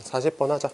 40번 하자.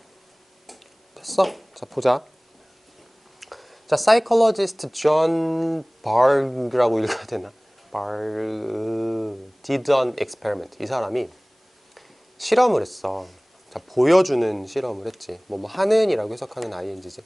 됐어? 자, 보자. 자, psychologist John Barg라고 읽어야 되나? Barg did an experiment. 이 사람이 실험을 했어. 자, 보여주는 실험을 했지. 뭐, 뭐 하는이라고 해석하는 ing지.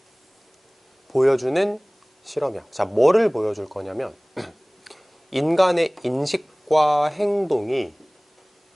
보여주는 실험이야. 자, 뭐를 보여줄 거냐면 인간의 인식과 행동이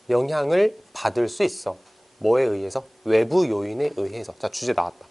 영향을 받을 수 있어. 뭐에 의해서? 외부 요인에 의해서. 자, 주제 나왔다.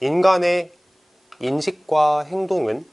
인간의 인식과 행동은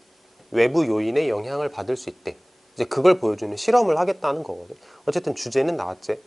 외부 요인의 영향을 받을 수 있대. 이제 그걸 보여주는 실험을 하겠다는 거거든. 어쨌든 주제는 나왔지.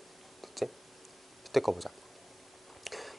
됐지? 그때 거 보자.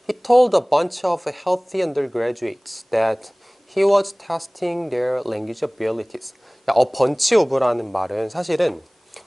He told a bunch of healthy undergraduates that he was testing their language abilities. 야, a bunch of라는 말은 사실은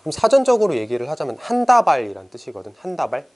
좀 사전적으로 얘기를 하자면 한 다발이란 뜻이거든. 한 다발.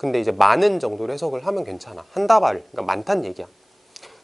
근데 이제 많은 정도로 해석을 하면 괜찮아. 한 다발. 그러니까 많다는 얘기야.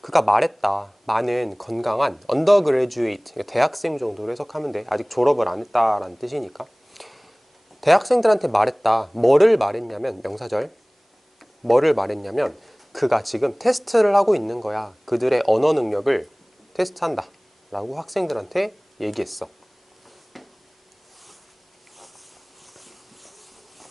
그가 말했다. 많은 건강한 undergraduate, 그러니까 대학생 정도로 해석하면 돼. 아직 졸업을 안 했다라는 뜻이니까. 대학생들한테 말했다. 뭐를 말했냐면 명사절. 뭐를 말했냐면 그가 지금 테스트를 하고 있는 거야. 그들의 언어 능력을 테스트한다. 라고 학생들한테 얘기했어.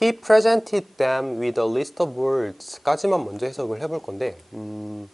He presented them with a list of words까지만 먼저 해석을 해볼 건데, 음,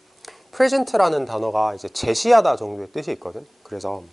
present라는 단어가 이제 제시하다 정도의 뜻이 있거든. 그래서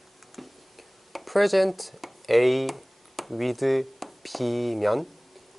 present A with B면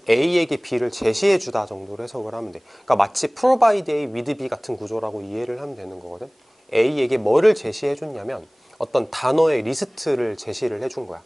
A에게 B를 제시해 주다 정도로 해석을 하면 돼. 그러니까 마치 provide A with B 같은 구조라고 이해를 하면 되는 거거든. A에게 뭐를 제시해 줬냐면 어떤 단어의 리스트를 제시를 해준 거야.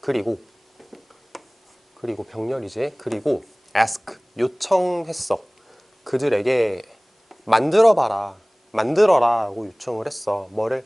그리고 그리고 병렬 이제 그리고 ask 요청했어. 그들에게 만들어 봐라. 만들어라 라고 요청을 했어. 뭐를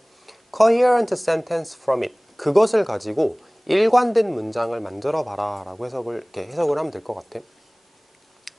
coherent sentence from it. 그것을 가지고 일관된 문장을 만들어 봐라 라고 해석을 이렇게 해석을 하면 될 것 같아.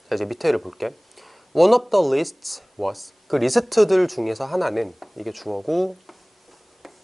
자, 이제 밑에를 볼게. One of the lists was 그 리스트들 중에서 하나는 이게 주어고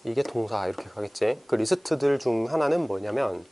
이게 동사 이렇게 가겠지. 그 리스트들 중 하나는 뭐냐면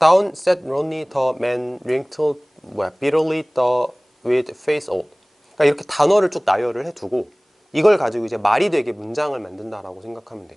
Said Ronnie the man wrinkled 뭐야 bitterly the with face old. 그러니까 이렇게 단어를 쭉 나열을 해두고 이걸 가지고 이제 말이 되게 문장을 만든다라고 생각하면 돼.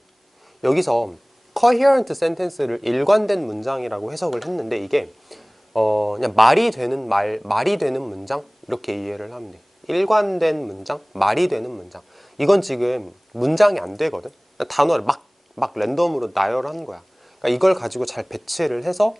여기서 coherent sentence를 일관된 문장이라고 해석을 했는데 이게 어 그냥 말이 되는 말, 말이 되는 문장 이렇게 이해를 하면 돼. 일관된 문장, 말이 되는 문장. 이건 지금 문장이 안 되거든. 단어를 막, 막 랜덤으로 나열한 거야. 그러니까 이걸 가지고 잘 배치를 해서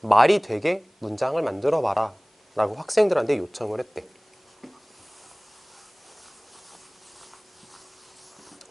말이 되게 문장을 만들어 봐라. 라고 학생들한테 요청을 했대.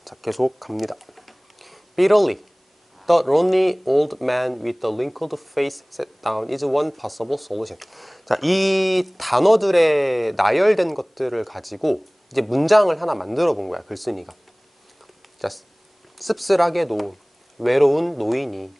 자, 계속 갑니다. Bitterly, the lonely old man with the wrinkled face sat down is one possible solution. 자, 이 단어들의 나열된 것들을 가지고 이제 문장을 하나 만들어 본 거야, 글쓴이가. 자, 씁쓸하게도 외로운 노인이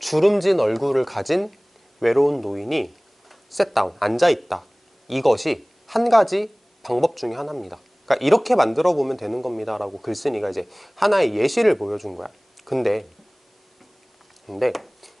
주름진 얼굴을 가진 외로운 노인이 sit down, 앉아 있다. 이것이 한 가지 방법 중에 하나입니다. 그러니까 이렇게 만들어 보면 되는 겁니다 라고 글쓴이가 이제 하나의 예시를 보여준 거야. 근데 근데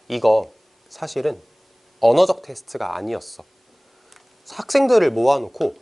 이거 사실은 언어적 테스트가 아니었어. 학생들을 모아놓고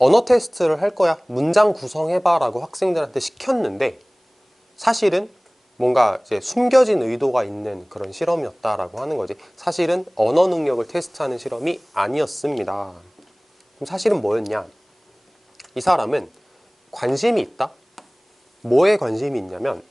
언어 테스트를 할 거야. 문장 구성해봐 라고 학생들한테 시켰는데 사실은 뭔가 이제 숨겨진 의도가 있는 그런 실험이었다라고 하는 거지. 사실은 언어 능력을 테스트하는 실험이 아니었습니다. 그럼 사실은 뭐였냐? 이 사람은 관심이 있다. 뭐에 관심이 있냐면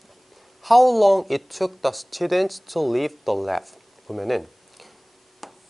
How long it took the students to leave the lab. 보면은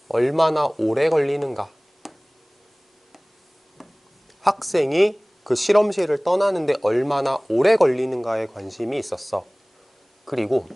얼마나 오래 걸리는가. 학생이 그 실험실을 떠나는데 얼마나 오래 걸리는가에 관심이 있었어. 그리고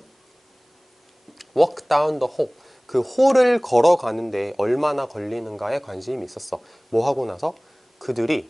walk down the hall. 그 홀을 걸어가는데 얼마나 걸리는가에 관심이 있었어. 뭐 하고 나서 그들이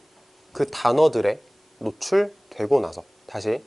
그 단어들에 노출되고 나서 다시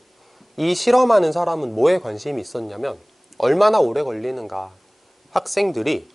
이 실험하는 사람은 뭐에 관심이 있었냐면 얼마나 오래 걸리는가 학생들이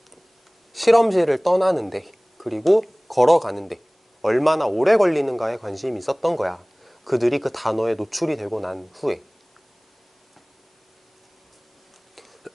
실험실을 떠나는데 그리고 걸어가는데 얼마나 오래 걸리는가에 관심이 있었던 거야. 그들이 그 단어에 노출이 되고 난 후에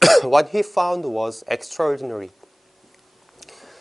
What he found was extraordinary.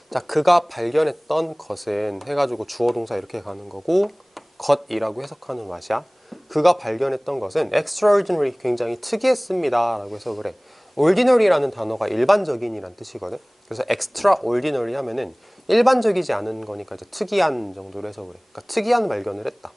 자, 그가 발견했던 것은 해가지고 주어 동사 이렇게 가는 거고 것이라고 해석하는 맛이야. 그가 발견했던 것은 extraordinary 굉장히 특이했습니다 라고 해석을 해. ordinary라는 단어가 일반적인이란 뜻이거든. 그래서 extraordinary 하면은 일반적이지 않은 거니까 이제 특이한 정도로 해석을 해. 그러니까 특이한 발견을 했다.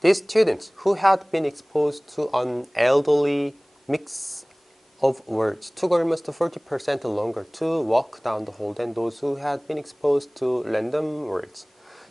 These students who had been exposed to an elderly mix of words took almost 40% longer to walk down the hall than those who had been exposed to random words.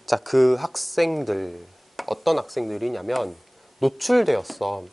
자, 그 학생들 어떤 학생들이냐면 노출되었어.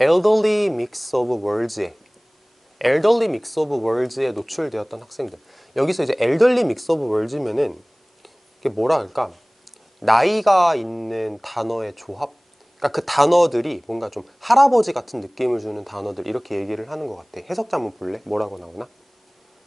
elderly mix of words에 elderly mix of words에 노출되었던 학생들. 여기서 이제 elderly mix of words면은 이게 뭐라 할까? 나이가 있는 단어의 조합. 그러니까 그 단어들이 뭔가 좀 할아버지 같은 느낌을 주는 단어들 이렇게 얘기를 하는 것 같아. 해석자 한번 볼래? 뭐라고 나오나?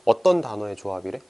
어떤 단어의 조합이래?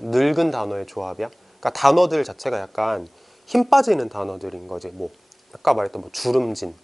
늙은 단어의 조합이야. 그러니까 단어들 자체가 약간 힘 빠지는 단어들인 거지. 뭐 아까 말했던 뭐 주름진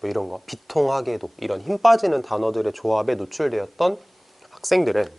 뭐 이런 거, 비통하게도 이런 힘 빠지는 단어들의 조합에 노출되었던 학생들은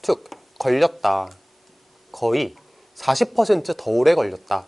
툭 걸렸다. 거의 40%더 오래 걸렸다.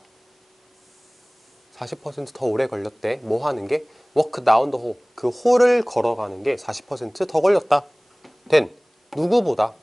40%더 오래 걸렸대. 뭐 하는 게? walk down the hall. 그 홀을 걸어가는 게 40%더 걸렸다. 된 누구보다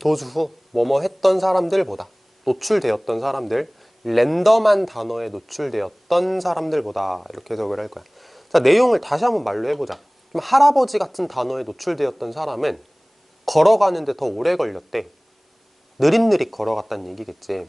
도주 뭐뭐 했던 사람들보다 노출되었던 사람들 랜덤한 단어에 노출되었던 사람들보다 이렇게 해석을 할 거야. 자 내용을 다시 한번 말로 해보자. 할아버지 같은 단어에 노출되었던 사람은 걸어가는데 더 오래 걸렸대. 느릿느릿 걸어갔다는 얘기겠지.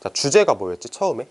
자 주제가 뭐였지 처음에?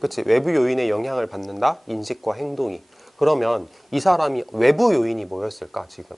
그치 외부 요인의 영향을 받는다 인식과 행동이. 그러면 이 사람이 외부 요인이 뭐였을까 지금?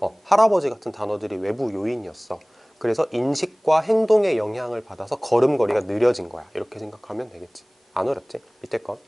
어, 할아버지 같은 단어들이 외부 요인이었어. 그래서 인식과 행동의 영향을 받아서 걸음걸이가 느려진 거야. 이렇게 생각하면 되겠지. 안 어렵지? 밑에 건.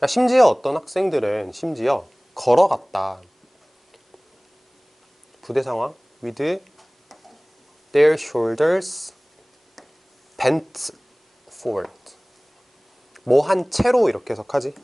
자, 심지어 어떤 학생들은 심지어 걸어갔다. 부대 상황. with their shoulders bent forward. 뭐 한 채로 이렇게 해석하지?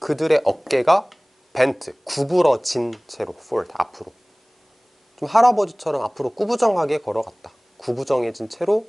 그들의 어깨가 벤트, 구부러진 채로 forward, 앞으로. 좀 할아버지처럼 앞으로 꾸부정하게 걸어갔다. 구부정해진 채로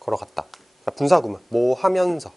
걸어갔다. 자, 분사구문, 뭐 하면서.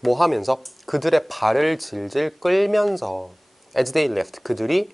뭐 하면서 그들의 발을 질질 끌면서 as they left 그들이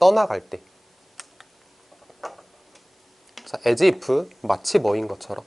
떠나갈 때 자, as if 마치 뭐인 것처럼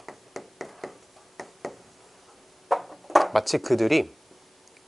마치 그들이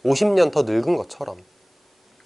50년 더 늙은 것처럼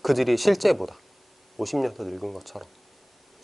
그들이 실제보다 50년 더 늙은 것처럼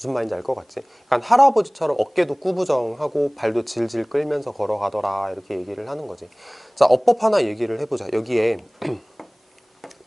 무슨 말인지 알 것 같지? 약간 할아버지처럼 어깨도 꾸부정하고 발도 질질 끌면서 걸어가더라 이렇게 얘기를 하는 거지. 자 어법 하나 얘기를 해보자. 여기에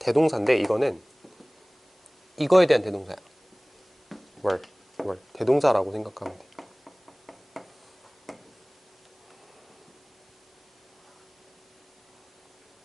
대동사인데 이거는 이거에 대한 대동사야. 월, 월 대동사라고 생각하면 돼.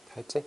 다 했지?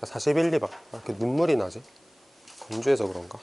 자, 41, 2번. 아, 이렇게 눈물이 나지? 건조해서 그런가?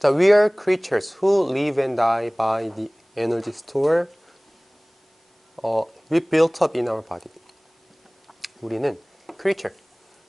자, we are creatures who live and die by the energy store 어, we built up in our body. 우리는 creature,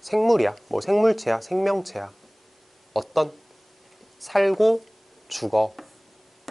생물이야. 뭐 생물체야, 생명체야. 어떤 살고 죽어.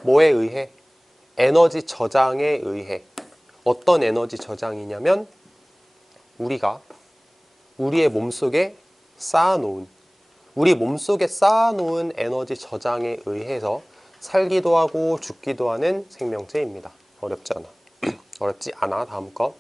뭐에 의해? 에너지 저장에 의해. 어떤 에너지 저장이냐면 우리가 우리의 몸속에 쌓아놓은 우리 몸속에 쌓아놓은 에너지 저장에 의해서 살기도 하고 죽기도 하는 생명체입니다. 어렵지 않아. 어렵지 않아. 다음 거.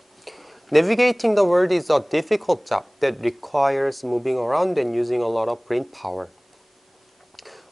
Navigating the world is a difficult job that requires moving around and using a lot of brain power.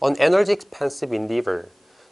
An energy expensive endeavor.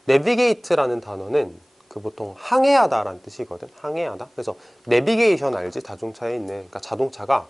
Navigate라는 단어는 그 보통 항해하다라는 뜻이거든. 항해하다. 그래서 내비게이션 알지? 자동차에 있는 그러니까 자동차가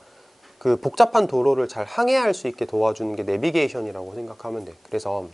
그 복잡한 도로를 잘 항해할 수 있게 도와주는 게 내비게이션이라고 생각하면 돼. 그래서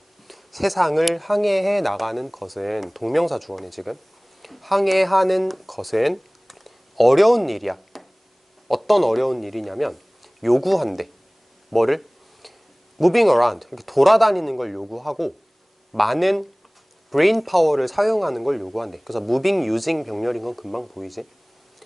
세상을 항해해 나가는 것은 동명사 주어네 지금 항해하는 것은 어려운 일이야. 어떤 어려운 일이냐면 요구한대. 뭐를? moving around. 이렇게 돌아다니는 걸 요구하고 많은 브레인 파워를 사용하는 걸 요구한대. 그래서 moving using 병렬인 건 금방 보이지?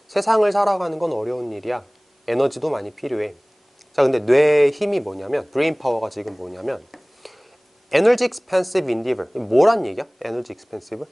세상을 살아가는 건 어려운 일이야. 에너지도 많이 필요해. 자, 근데 뇌의 힘이 뭐냐면 브레인 파워가 지금 뭐냐면 energy expensive endeavor. 뭐란 얘기야? energy expensive?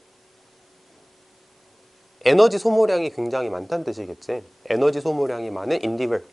에너지 소모량이 굉장히 많다는 뜻이겠지. 에너지 소모량이 많은 endeavor.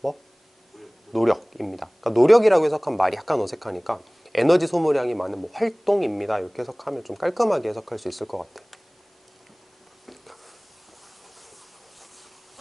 뭐? 노력입니다. 그러니까 노력이라고 해석하면 말이 약간 어색하니까 에너지 소모량이 많은 뭐 활동입니다. 이렇게 해석하면 좀 깔끔하게 해석할 수 있을 것 같아.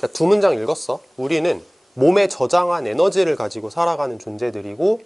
자, 두 문장 읽었어. 우리는 몸에 저장한 에너지를 가지고 살아가는 존재들이고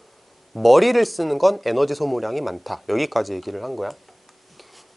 머리를 쓰는 건 에너지 소모량이 많다. 여기까지 얘기를 한 거야.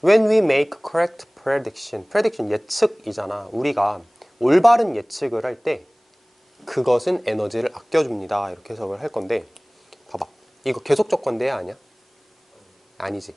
When we make correct prediction, prediction 예측이잖아. 우리가 올바른 예측을 할 때 그것은 에너지를 아껴줍니다. 이렇게 해석을 할 건데 봐봐. 이거 계속 조건대야 아니야? 아니지.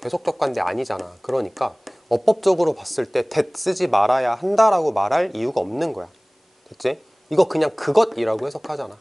계속 조건대 아니잖아. 그러니까 어법적으로 봤을 때 that 쓰지 말아야 한다라고 말할 이유가 없는 거야. 됐지? 이거 그냥 그것이라고 해석하잖아.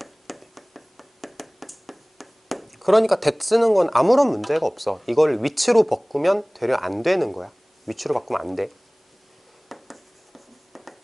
그러니까 that 쓰는 건 아무런 문제가 없어. 이걸 위치로 바꾸면 되려 안 되는 거야. 위치로 바꾸면 안 돼.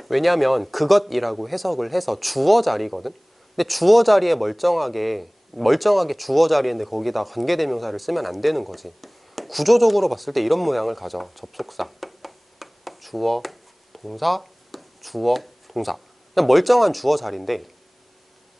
왜냐하면 그것이라고 해석을 해서 주어 자리거든. 근데 주어 자리에 멀쩡하게 멀쩡하게 주어 자리인데 거기다 관계대명사를 쓰면 안 되는 거지. 구조적으로 봤을 때 이런 모양을 가져. 접속사, 주어, 동사, 주어, 동사. 그냥 멀쩡한 주어 자리인데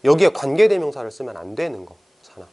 여기에 관계대명사를 쓰면 안 되는 거잖아.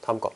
다음 거.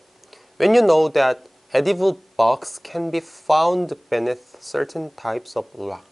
When you know that edible bugs can be found beneath certain types of rock.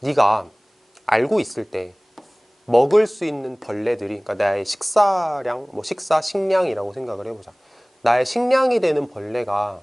네가 알고 있을 때 먹을 수 있는 벌레들이 그러니까 나의 식사량, 뭐 식사 식량이라고 생각을 해보자. 나의 식량이 되는 벌레가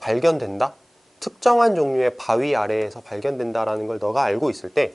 발견된다? 특정한 종류의 바위 아래에서 발견된다라는 걸 너가 알고 있을 때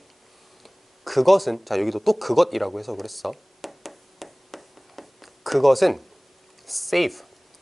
그것은 자 여기도 또 그것이라고 해석을 했어. 그것은 save,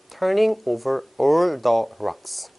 turning over all the rocks.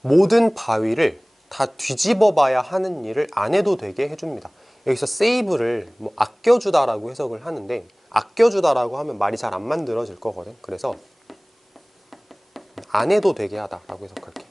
모든 바위를 다 뒤집어 봐야 하는 일을 안 해도 되게 해줍니다. 여기서 save를 뭐 아껴주다라고 해석을 하는데 아껴주다라고 하면 말이 잘 안 만들어질 거거든. 그래서 안 해도 되게 하다라고 해석할게.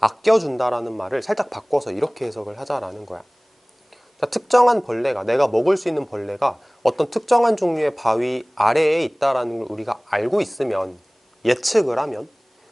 아껴준다라는 말을 살짝 바꿔서 이렇게 해석을 하자라는 거야. 자, 특정한 벌레가 내가 먹을 수 있는 벌레가 어떤 특정한 종류의 바위 아래에 있다라는 걸 우리가 알고 있으면 예측을 하면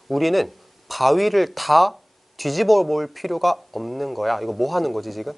우리는 바위를 다 뒤집어 볼 필요가 없는 거야. 이거 뭐 하는 거지 지금?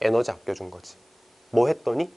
에너지 아껴준 거지. 뭐 했더니?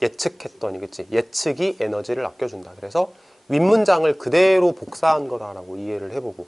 예측했더니 그치? 예측이 에너지를 아껴준다. 그래서 윗문장을 그대로 복사한 거다라고 이해를 해보고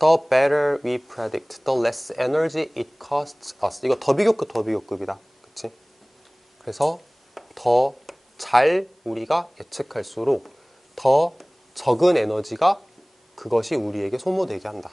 The better we predict, the less energy it costs us. 이거 더 비교급 더 비교급이다. 그치? 그래서 더 잘 우리가 예측할수록 더 적은 에너지가 그것이 우리에게 소모되게 한다.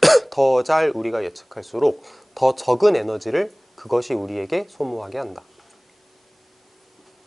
더 잘 우리가 예측할수록 더 적은 에너지를 그것이 우리에게 소모하게 한다.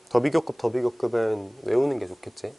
더 비교급 더 비교급은 외우는 게 좋겠지.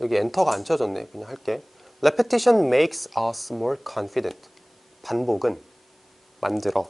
여기 엔터가 안 쳐졌네. 그냥 할게. Repetition makes us more confident. 반복은 만들어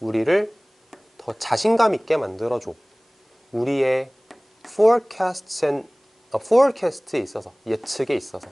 우리를 더 자신감 있게 만들어줘. 우리의 forecasts and 어, forecast에 있어서 예측에 있어서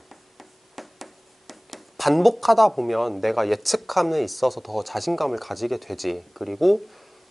반복하다 보면 내가 예측함에 있어서 더 자신감을 가지게 되지. 그리고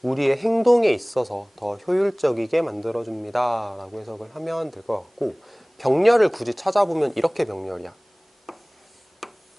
우리의 행동에 있어서 더 효율적이게 만들어줍니다. 라고 해석을 하면 될 것 같고 병렬을 굳이 찾아보면 이렇게 병렬이야.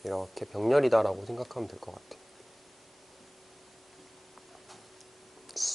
이렇게 병렬이다 라고 생각하면 될 것 같아.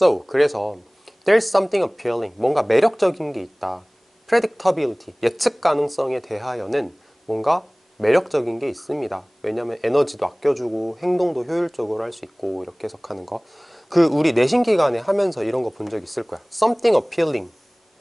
So, 그래서 there's something appealing. 뭔가 매력적인 게 있다. predictability. 예측 가능성에 대하여는 뭔가 매력적인 게 있습니다. 왜냐하면 에너지도 아껴주고 행동도 효율적으로 할 수 있고 이렇게 해석하는 거. 그 우리 내신 기간에 하면서 이런 거 본 적 있을 거야. something appealing.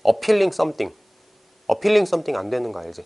appealing something. appealing something 안 되는 거 알지?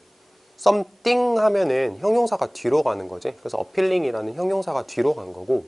something 하면은 형용사가 뒤로 가는 거지. 그래서 appealing이라는 형용사가 뒤로 간 거고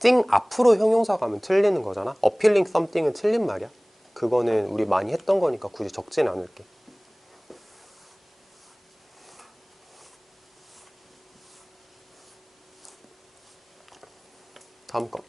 thing 앞으로 형용사 가면 틀리는 거잖아. appealing something은 틀린 말이야. 그거는 우리 많이 했던 거니까 굳이 적진 않을게. 다음 거.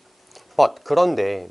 But 그런데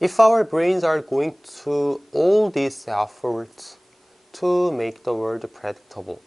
if our brains are going to all these efforts to make the world predictable,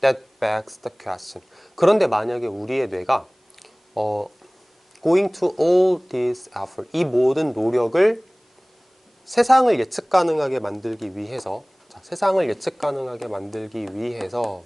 that begs the question. 그런데 만약에 우리의 뇌가 어, going to all these efforts 이 모든 노력을 세상을 예측 가능하게 만들기 위해서 자, 세상을 예측 가능하게 만들기 위해서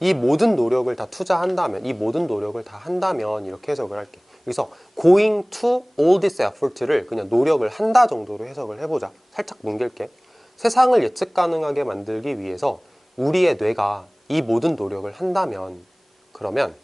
이 모든 노력을 다 투자한다면 이 모든 노력을 다 한다면 이렇게 해석을 할게. 그래서 going to all this effort를 그냥 노력을 한다 정도로 해석을 해보자. 살짝 뭉갤게. 세상을 예측 가능하게 만들기 위해서 우리의 뇌가 이 모든 노력을 한다면 그러면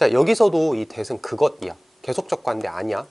자 여기서도 이 대은 그것이야. 계속적 관대 아니야.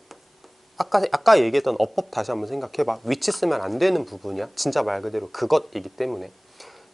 아까 아까 얘기했던 어법 다시 한번 생각해봐. 위치 쓰면 안 되는 부분이야. 진짜 말 그대로 그것이기 때문에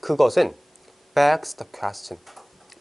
그것은 begs the question.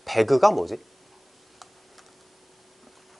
배그가 뭐지?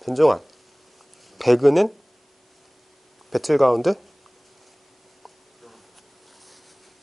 변종환. 배그는 배틀그라운드?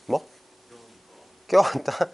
뭐? 껴안다.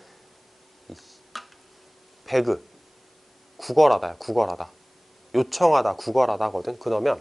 배그. 구걸하다야. 구걸하다. 요청하다. 구걸하다거든. 그러면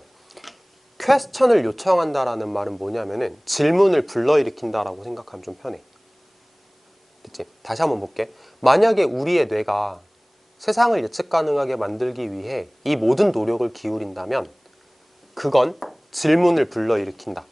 퀘스천을 요청한다라는 말은 뭐냐면은 질문을 불러일으킨다라고 생각하면 좀 편해. 됐지? 다시 한번 볼게. 만약에 우리의 뇌가 세상을 예측 가능하게 만들기 위해 이 모든 노력을 기울인다면 그건 질문을 불러일으킨다.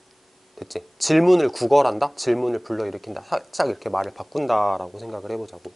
됐지? 질문을 구걸한다? 질문을 불러일으킨다. 살짝 이렇게 말을 바꾼다라고 생각을 해보자고.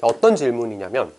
자, 어떤 질문이냐면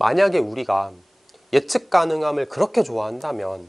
만약에 우리가 예측 가능함을 그렇게 좋아한다면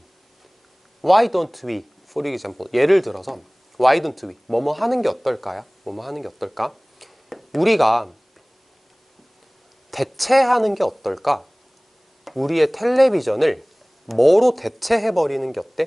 Why don't we, for example, 예를 들어서 Why don't we, 뭐뭐 하는 게 어떨까요? 뭐뭐 하는 게 어떨까? 우리가 대체하는 게 어떨까? 우리의 텔레비전을 뭐로 대체해버리는 게 어때?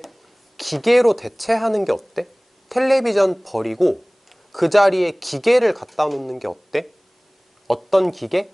기계로 대체하는 게 어때? 텔레비전 버리고 그 자리에 기계를 갖다 놓는 게 어때? 어떤 기계?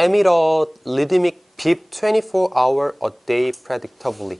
Emitter Rhythmic Beep 24 Hour a Day Predictably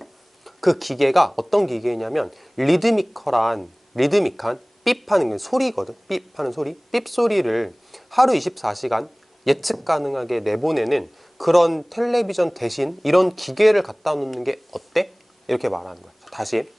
그 기계가 어떤 기계냐면 리드미컬한 리드미컬한 삐하는 게 소리거든 삐하는 소리 삐 소리를 하루 24시간 예측 가능하게 내보내는 그런 텔레비전 대신 이런 기계를 갖다 놓는 게 어때? 이렇게 말하는 거야 다시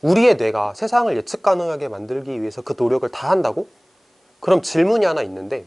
우리의 뇌가 세상을 예측 가능하게 만들기 위해서 그 노력을 다 한다고? 그럼 질문이 하나 있는데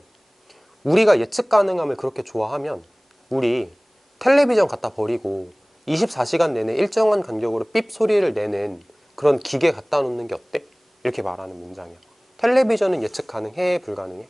우리가 예측 가능함을 그렇게 좋아하면 우리 텔레비전 갖다 버리고 24시간 내내 일정한 간격으로 삐 소리를 내는 그런 기계 갖다 놓는 게 어때? 이렇게 말하는 문장이야. 텔레비전은 예측 가능해? 불가능해?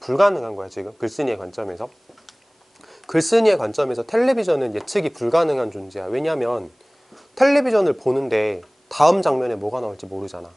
불가능한 거야 지금 글쓴이의 관점에서. 글쓴이의 관점에서 텔레비전은 예측이 불가능한 존재야. 왜냐하면 텔레비전을 보는데 다음 장면에 뭐가 나올지 모르잖아.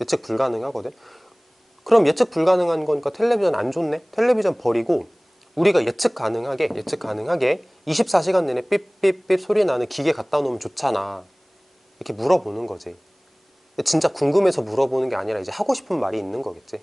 예측 불가능하거든. 그럼 예측 불가능한 거니까 텔레비전 안 좋네? 텔레비전 버리고 우리가 예측 가능하게 예측 가능하게 24시간 내내 삐삐삐 소리 나는 기계 갖다 놓으면 좋잖아. 이렇게 물어보는 거지. 진짜 궁금해서 물어보는 게 아니라 이제 하고 싶은 말이 있는 거겠지.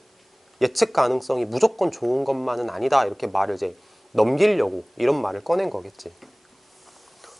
예측 가능성이 무조건 좋은 것만은 아니다. 이렇게 말을 이제 넘기려고 이런 말을 꺼낸 거겠지.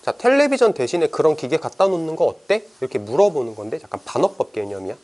자, 텔레비전 대신에 그런 기계 갖다 놓는 거 어때? 이렇게 물어보는 건데 약간 반어법 개념이야.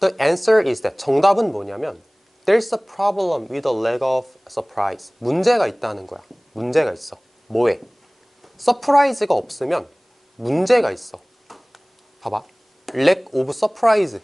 The answer is that 정답은 뭐냐면 There's a problem with a lack of surprise. 문제가 있다는 거야. 문제가 있어. 뭐에? 서프라이즈가 없으면 문제가 있어. 봐봐. lack of surprise.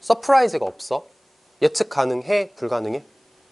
서프라이즈가 없어. 예측 가능해? 불가능해?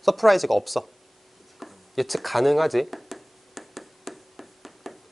서프라이즈가 없어. 예측 가능하지?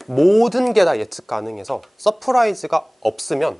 모든 게 다 예측 가능해서 서프라이즈가 없으면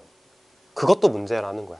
그것도 문제라는 거야.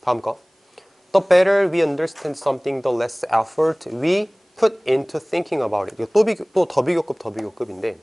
다음 거. The better we understand something, the less effort we put into thinking about it. 또, 비교, 또 더 비교급, 더 비교급인데.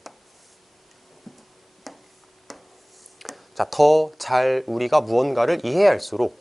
자, 더 잘 우리가 무언가를 이해할수록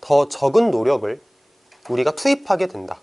더 적은 노력을 우리가 투입하게 된다.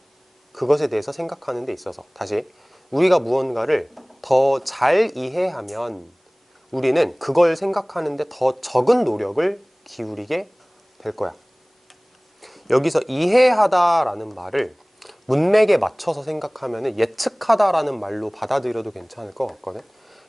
그것에 대해서 생각하는 데 있어서 다시 우리가 무언가를 더 잘 이해하면 우리는 그걸 생각하는데 더 적은 노력을 기울이게 될 거야. 여기서 이해하다라는 말을 문맥에 맞춰서 생각하면 예측하다라는 말로 받아들여도 괜찮을 것 같거든.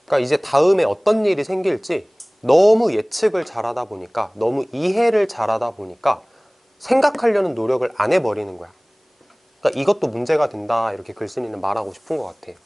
그러니까 이제 다음에 어떤 일이 생길지 너무 예측을 잘하다 보니까 너무 이해를 잘하다 보니까 생각하려는 노력을 안 해버리는 거야. 그러니까 이것도 문제가 된다 이렇게 글쓴이는 말하고 싶은 것 같아.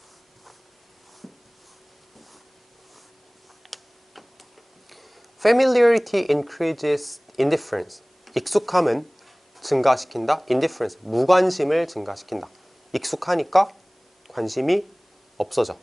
Familiarity increases indifference. 익숙함은 증가시킨다. Indifference. 무관심을 증가시킨다. 익숙하니까 관심이 없어져.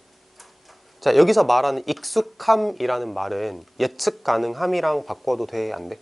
자, 여기서 말하는 익숙함이라는 말은 예측 가능함이랑 바꿔도 돼, 안 돼?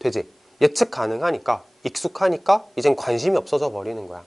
되지. 예측 가능하니까, 익숙하니까 이젠 관심이 없어져 버리는 거야.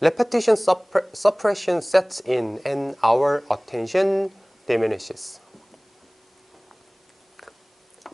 Repetition suppre- suppression sets in and our attention diminishes.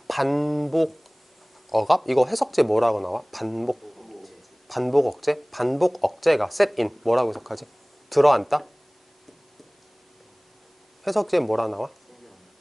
반복 억압? 이거 해석제 뭐라고 나와? 반복 반복 억제? 반복 억제가 in 뭐라고 해석하지? 들어앉다? 해석제 뭐라 나와?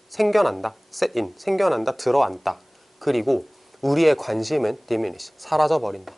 생겨난다. in 생겨난다. 들어앉다. 그리고 우리의 관심은 diminish 사라져 버린다.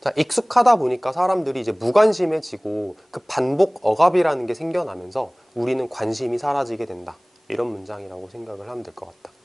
자, 익숙하다 보니까 사람들이 이제 무관심해지고 그 반복 억압이라는 게 생겨나면서 우리는 관심이 사라지게 된다. 이런 문장이라고 생각을 하면 될 것 같다.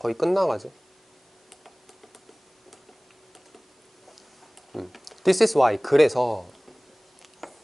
거의 끝나가지. 음. This is why. 그래서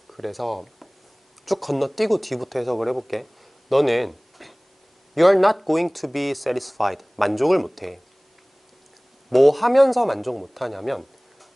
그래서 쭉 건너뛰고 뒤부터 해석을 해볼게. 너는 You are not going to be satisfied. 만족을 못해. 뭐 하면서 만족 못하냐면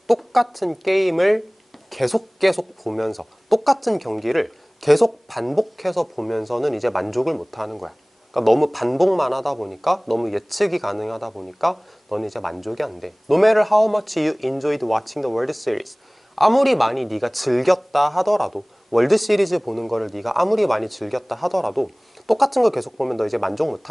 똑같은 게임을 계속 계속 보면서 똑같은 경기를 계속 반복해서 보면서는 이제 만족을 못하는 거야. 그러니까 너무 반복만 하다 보니까 너무 예측이 가능하다 보니까 너는 이제 만족이 안 돼. No matter how much you enjoyed watching the World Series. 아무리 많이 네가 즐겼다 하더라도 월드 시리즈 보는 거를 네가 아무리 많이 즐겼다 하더라도 똑같은 걸 계속 보면 너 이제 만족 못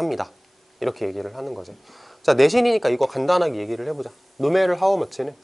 합니다. 이렇게 얘기를 하는 거지. 자, 내신이니까 이거 간단하게 얘기를 해보자. No matter how much는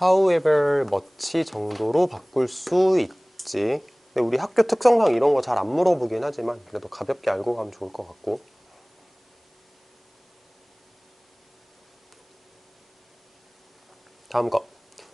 however much 정도로 바꿀 수 있지. 근데 우리 학교 특성상 이런 거 잘 안 물어보긴 하지만 그래도 가볍게 알고 가면 좋을 것 같고. 다음 거.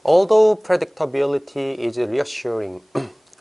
Although predictability is reassuring.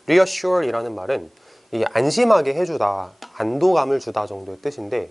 reassure이라는 말은 이게 안심하게 해주다, 안도감을 주다 정도의 뜻인데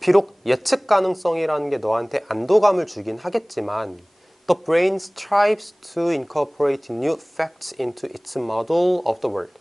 비록 예측 가능성이라는 게 너한테 안도감을 주긴 하겠지만 The brain strives to incorporate new facts into its model of the world.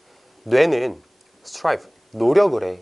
뇌는 strive, 노력을 해.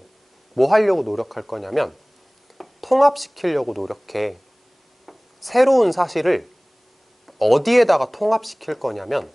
뭐 하려고 노력할 거냐면 통합시키려고 노력해. 새로운 사실을 어디에다가 통합시킬 거냐면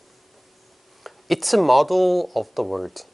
It's model of the world.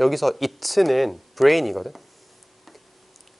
여기서 it는 brain이거든.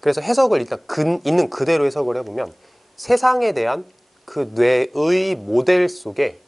그래서 해석을 일단 근, 있는 그대로 해석을 해보면 세상에 대한 그 뇌의 모델 속에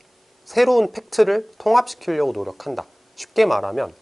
새로운 팩트를 통합시키려고 노력한다. 쉽게 말하면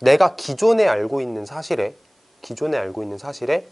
내가 기존에 알고 있는 사실에 기존에 알고 있는 사실에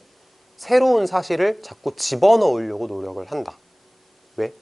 새로운 사실을 자꾸 집어넣으려고 노력을 한다. 왜?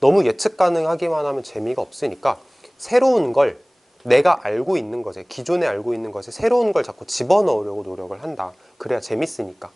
너무 예측 가능하기만 하면 재미가 없으니까 새로운 걸 내가 알고 있는 것에 기존에 알고 있는 것에 새로운 걸 자꾸 집어넣으려고 노력을 한다. 그래야 재밌으니까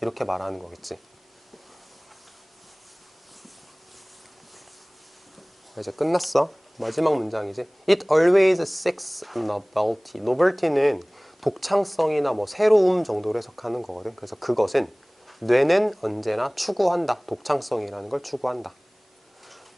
이렇게 말하는 거겠지. 이제 끝났어. 마지막 문장이지. It always seeks novelty. novelty는 독창성이나 뭐 새로움 정도로 해석하는 거거든. 그래서 그것은 뇌는 언제나 추구한다. 독창성이라는 걸 추구한다.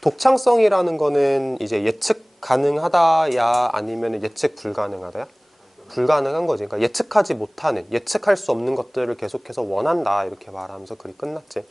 독창성이라는 거는 이제 예측 가능하다야 아니면 예측 불가능하다야? 불가능한 거지. 그러니까 예측하지 못하는, 예측할 수 없는 것들을 계속해서 원한다. 이렇게 말하면서 글이 끝났지.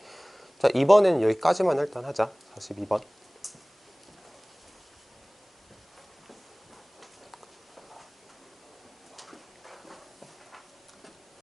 자, 이번엔 여기까지만 일단 하자. 42번.